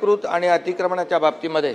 कृत आणि अतिक्रमणाच्या बाबतीमध्ये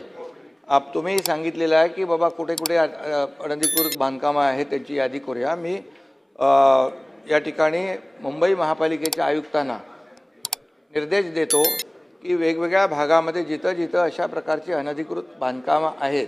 आप तुम्ही सांगितलेलं आहे की बाबा कुठे कुठे अनधिकृत बांधकामं आहेत त्याची यादी करूया. मी या ठिकाणी मुंबई महापालिकेच्या आयुक्तांना निर्देश देतो की वेगवेगळ्या भागामध्ये जिथं जिथं अशा प्रकारची अनधिकृत बांधकामं आहेत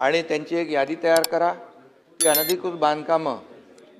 आणि त्यांची एक यादी तयार करा. ती अनधिकृत बांधकामं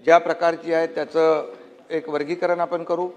ज्या प्रकारची आहेत त्याचं एक वर्गीकरण आपण करू.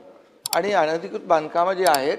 आणि अनधिकृत बांधकामं जी आहेत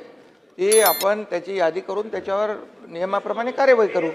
ती आपण त्याची यादी करून त्याच्यावर नियमाप्रमाणे कार्यवाही करू.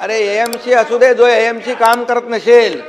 अरे ए एम सी असू दे जो ए एम सी काम करत नसेल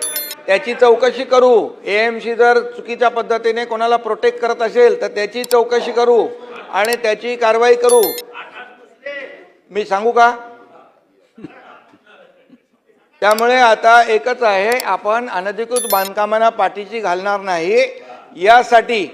त्याची चौकशी करू. ए एम सी जर चुकीच्या पद्धतीने कोणाला प्रोटेक्ट करत असेल तर त्याची चौकशी करू आणि त्याची कारवाई करू. मी सांगू का? त्यामुळे आता एकच आहे आपण अनधिकृत बांधकामांना पाठीशी घालणार नाही. यासाठी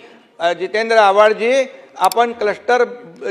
जितेंद्र आव्हाडजी आपण क्लस्टर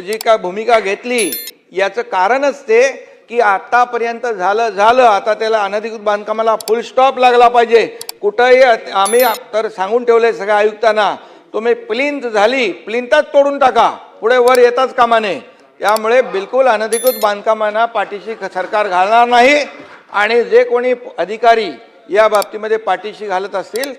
जी का भूमिका घेतली याचं कारणच ते की आतापर्यंत झालं झालं. आता त्याला अनधिकृत बांधकामाला फुल स्टॉप लागला पाहिजे. कुठंही आम्ही तर सांगून ठेवले सगळ्या आयुक्तांना तुम्ही प्लिंत झाली प्लिंतच तोडून टाका. पुढे वर येताच कामाने. त्यामुळे बिलकुल अनधिकृत बांधकामांना पाठीशी सरकार घालणार नाही. आणि जे कोणी अधिकारी या बाबतीमध्ये पाठीशी घालत असतील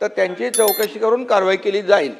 तर त्यांची चौकशी करून कारवाई केली जाईल.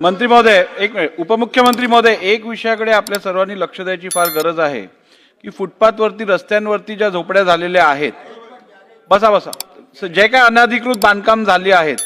मंत्री महोदय एक मिनिट. उपमुख्यमंत्री महोदय एक विषयाकडे आपल्या सर्वांनी लक्ष द्यायची फार गरज आहे की फुटपाथवरती रस्त्यांवरती ज्या झोपड्या झालेल्या आहेत बसा बसा. जे काय अनधिकृत बांधकाम झाली आहेत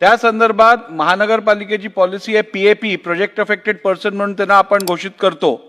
त्या संदर्भात महानगरपालिकेची पॉलिसी आहे P A P project affected person म्हणून त्यांना आपण घोषित करतो.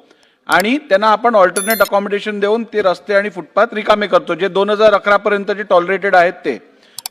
आणि त्यांना आपण ऑल्टरनेट अकॉमोडेशन देऊन ते रस्ते आणि फुटपाथ रिकामे करतो जे दोन हजार अकरापर्यंत जे टॉलरेटेड आहेत ते.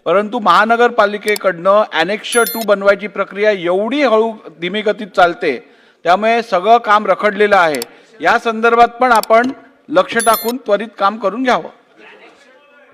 परंतु महानगरपालिकेकडनं अनेक्ष टू बनवायची प्रक्रिया एवढी हळू धीमी गतीत चालते त्यामुळे सगळं काम रखडलेलं आहे. या संदर्भात पण आपण लक्ष टाकून त्वरित काम करून घ्यावं.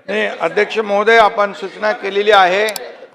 नाही अध्यक्ष महोदय आपण सूचना केलेली आहे.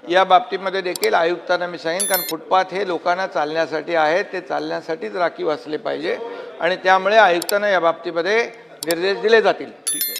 या बाबतीमध्ये देखील आयुक्तांना मी सांगेन कारण फुटपाथ हे लोकांना चालण्यासाठी आहे ते चालण्यासाठीच राखीव असले पाहिजे. आणि त्यामुळे आयुक्तांना या बाबतीमध्ये निर्देश दिले जातील.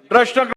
प्रश्न